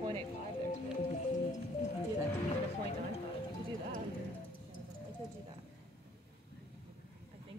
point eight five there.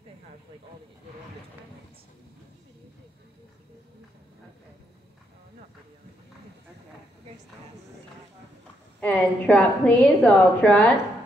They have like all the little. And trot, please. All trot.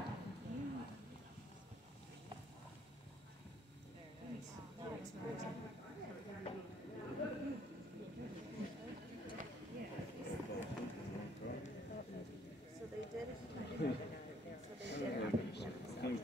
Thank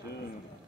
you.